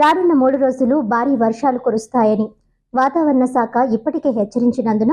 రానున్న మూడు రోజులు భారీ వర్షాలు కురుస్తాయని. వాతావరణ శాఖ ఇప్పటికే హెచ్చరించినందున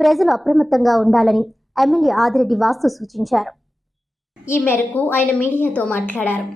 ప్రజలు అప్రమత్తంగా ఉండాలని ఎమ్మెల్యే ఆదిరెడ్డి వాస్తు సూచించారు. ఈ మేరకు ఆయన మీడియాతో మాట్లాడారు.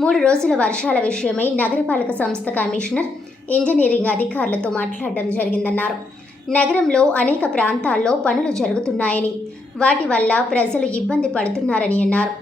మూడు రోజుల వర్షాల విషయమై నగరపాలక సంస్థ కమిషనర్ ఇంజనీరింగ్ అధికారులతో మాట్లాడడం జరిగిందన్నారు. నగరంలో అనేక ప్రాంతాల్లో పనులు జరుగుతున్నాయని వాటి వల్ల ప్రజలు ఇబ్బంది పడుతున్నారని అన్నారు.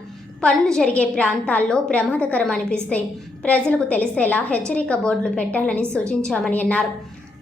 పనులు జరిగే ప్రాంతాల్లో ప్రమాదకరం అనిపిస్తే ప్రజలకు తెలిసేలా హెచ్చరిక బోర్డులు పెట్టాలని సూచించామని అన్నారు.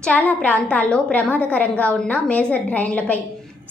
చాలా ప్రాంతాల్లో ప్రమాదకరంగా ఉన్న మేజర్ డ్రైన్లపై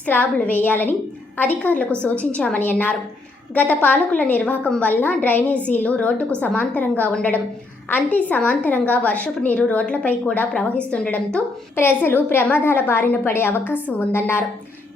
స్లాబులు వేయాలని అధికారులకు సూచించామని అన్నారు. గత పాలకుల నిర్వాహకం వల్ల డ్రైనేజీలు రోడ్డుకు సమాంతరంగా ఉండడం అంతే సమాంతరంగా వర్షపు నీరు రోడ్లపై కూడా ప్రవహిస్తుండడంతో ప్రజలు ప్రమాదాల బారిన పడే అవకాశం ఉందన్నారు.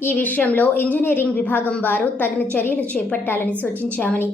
ఈ విషయంలో ఇంజనీరింగ్ విభాగం వారు తగిన చర్యలు చేపట్టాలని సూచించామని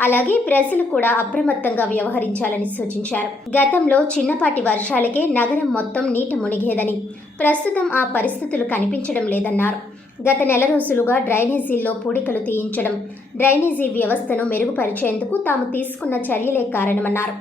అలాగే ప్రజలు కూడా అప్రమత్తంగా వ్యవహరించాలని సూచించారు. గతంలో చిన్నపాటి వర్షాలకే నగరం మొత్తం నీట మునిగేదని ప్రస్తుతం ఆ పరిస్థితులు కనిపించడం లేదన్నారు. గత నెల రోజులుగా డ్రైనేజీల్లో పూడికలు తీయించడం డ్రైనేజీ వ్యవస్థను మెరుగుపరిచేందుకు తాము తీసుకున్న చర్యలే కారణమన్నారు.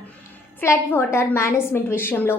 ఫ్లడ్ వాటర్ మేనేజ్మెంట్ విషయంలో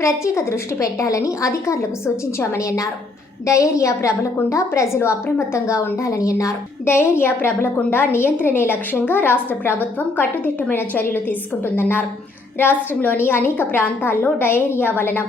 ప్రత్యేక దృష్టి పెట్టాలని అధికారులకు సూచించామని అన్నారు. డయేరియా ప్రబలకుండా ప్రజలు అప్రమత్తంగా ఉండాలని అన్నారు. డయేరియా ప్రబలకుండా నియంత్రణే లక్ష్యంగా రాష్ట్ర ప్రభుత్వం కట్టుదిట్టమైన చర్యలు తీసుకుంటుందన్నారు. రాష్ట్రంలోని అనేక ప్రాంతాల్లో డయేరియా వలన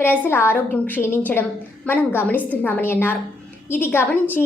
ప్రజల ఆరోగ్యం క్షీణించడం మనం గమనిస్తున్నామని అన్నారు. ఇది గమనించి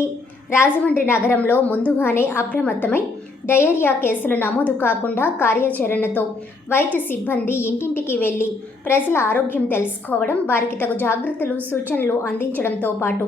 రాజమండ్రి నగరంలో ముందుగానే అప్రమత్తమై డయేరియా కేసులు నమోదు కాకుండా కార్యాచరణతో వైద్య సిబ్బంది ఇంటింటికి వెళ్ళి ప్రజల ఆరోగ్యం తెలుసుకోవడం వారికి తగు జాగ్రత్తలు సూచనలు అందించడంతో పాటు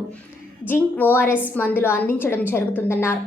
జింక్ ఓఆర్ఎస్ మందులు అందించడం జరుగుతుందన్నారు.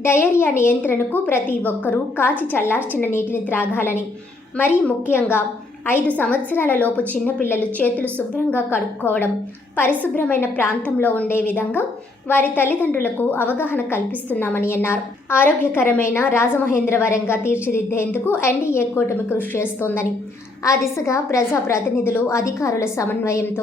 డయేరియా నియంత్రణకు ప్రతి ఒక్కరూ కాచి చల్లార్చిన నీటిని త్రాగాలని మరీ ముఖ్యంగా ఐదు సంవత్సరాల లోపు చిన్నపిల్లలు చేతులు శుభ్రంగా కడుక్కోవడం పరిశుభ్రమైన ప్రాంతంలో ఉండే విధంగా వారి తల్లిదండ్రులకు అవగాహన కల్పిస్తున్నామని అన్నారు. ఆరోగ్యకరమైన రాజమహేంద్రవరంగా తీర్చిదిద్దేందుకు ఎన్డీఏ కూటమి కృషి చేస్తోందని ఆ దిశగా ప్రజా ప్రతినిధులు అధికారుల సమన్వయంతో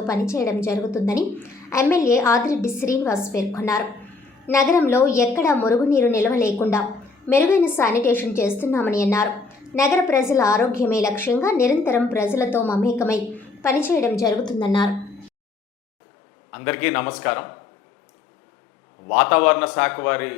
పనిచేయడం జరుగుతుందని ఎమ్మెల్యే ఆదిరెడ్డి శ్రీనివాస్ పేర్కొన్నారు. నగరంలో ఎక్కడా మురుగునీరు నిల్వ లేకుండా మెరుగైన శానిటేషన్ చేస్తున్నామని అన్నారు. నగర ప్రజల ఆరోగ్యమే లక్ష్యంగా నిరంతరం ప్రజలతో మమేకమై పనిచేయడం జరుగుతుందన్నారు. అందరికీ నమస్కారం. వాతావరణ శాఖ వారి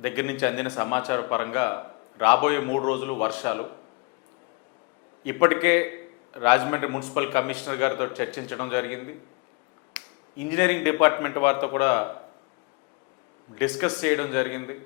దగ్గర నుంచి అందిన సమాచార పరంగా రాబోయే మూడు రోజులు వర్షాలు. ఇప్పటికే రాజమండ్రి మున్సిపల్ కమిషనర్ గారితో చర్చించడం జరిగింది. ఇంజనీరింగ్ డిపార్ట్మెంట్ వారితో కూడా డిస్కస్ చేయడం జరిగింది.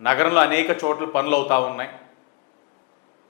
నగరంలో అనేక చోట్ల పనులు అవుతూ ఉన్నాయి.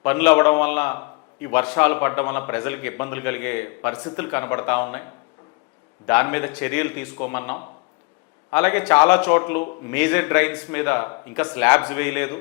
పనులు అవ్వడం వలన ఈ వర్షాలు పడడం వల్ల ప్రజలకు ఇబ్బందులు కలిగే పరిస్థితులు కనబడతా ఉన్నాయి. దాని మీద చర్యలు తీసుకోమన్నాం. అలాగే చాలా చోట్ల మేజర్ డ్రైన్స్ మీద ఇంకా స్లాబ్స్ వేయలేదు.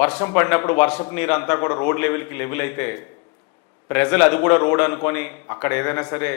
వర్షం పడినప్పుడు వర్షపు నీరు అంతా కూడా రోడ్ లెవెల్కి లెవెల్ అయితే ప్రజలు అది కూడా రోడ్ అనుకొని అక్కడ ఏదైనా సరే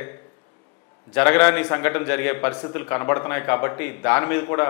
జరగరాని సంఘటన జరిగే పరిస్థితులు కనబడుతున్నాయి కాబట్టి దాని మీద కూడా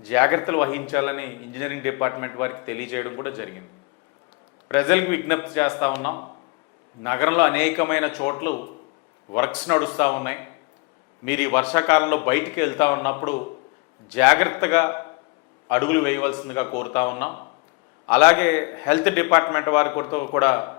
జాగ్రత్తలు వహించాలని ఇంజనీరింగ్ డిపార్ట్మెంట్ వారికి తెలియజేయడం కూడా జరిగింది. ప్రజలకు విజ్ఞప్తి చేస్తూ ఉన్నాం. నగరంలో అనేకమైన చోట్లు వర్క్స్ నడుస్తూ ఉన్నాయి. మీరు ఈ వర్షాకాలంలో బయటికి వెళ్తూ ఉన్నప్పుడు జాగ్రత్తగా అడుగులు వేయవలసిందిగా కోరుతా ఉన్నాం. అలాగే హెల్త్ డిపార్ట్మెంట్ వారి కొరత కూడా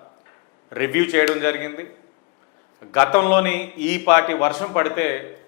రివ్యూ చేయడం జరిగింది. గతంలోని ఈ పాటి వర్షం పడితే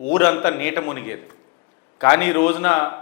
ఊరంతా నీట మునిగేది. కానీ ఈ రోజున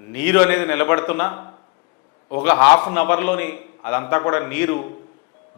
నీరు అనేది నిలబడుతున్నా. ఒక హాఫ్ అన్ అవర్లోని అదంతా కూడా నీరు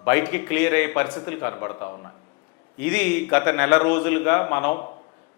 బయటికి క్లియర్ అయ్యే పరిస్థితులు కనబడతా ఉన్నాయి. ఇది గత నెల రోజులుగా మనం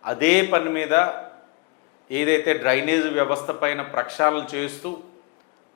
అదే పని మీద ఏదైతే డ్రైనేజ్ వ్యవస్థ పైన ప్రక్షాళన చేస్తూ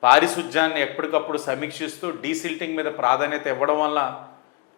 పారిశుధ్యాన్ని ఎప్పటికప్పుడు సమీక్షిస్తూ డీసిల్టింగ్ మీద ప్రాధాన్యత ఇవ్వడం వల్ల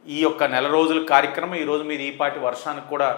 ఈ యొక్క నెల రోజుల కార్యక్రమం ఈరోజు మీరు ఈపాటి వర్షానికి కూడా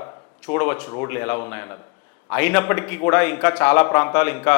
చూడవచ్చు రోడ్లు ఎలా ఉన్నాయన్నది. అయినప్పటికీ కూడా ఇంకా చాలా ప్రాంతాలు ఇంకా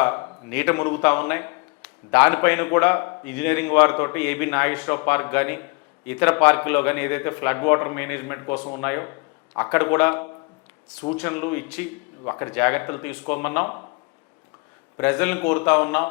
నీట మునుగుతూ ఉన్నాయి. దానిపైన కూడా ఇంజనీరింగ్ వారితో ఏబీ నాగేశ్వరరావు పార్క్ కానీ ఇతర పార్కులో కానీ ఏదైతే ఫ్లడ్ వాటర్ మేనేజ్మెంట్ కోసం ఉన్నాయో అక్కడ కూడా సూచనలు ఇచ్చి అక్కడ జాగ్రత్తలు తీసుకోమన్నాం. ప్రజలను కోరుతా ఉన్నాం.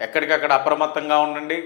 ఎక్కడికక్కడ అప్రమత్తంగా ఉండండి.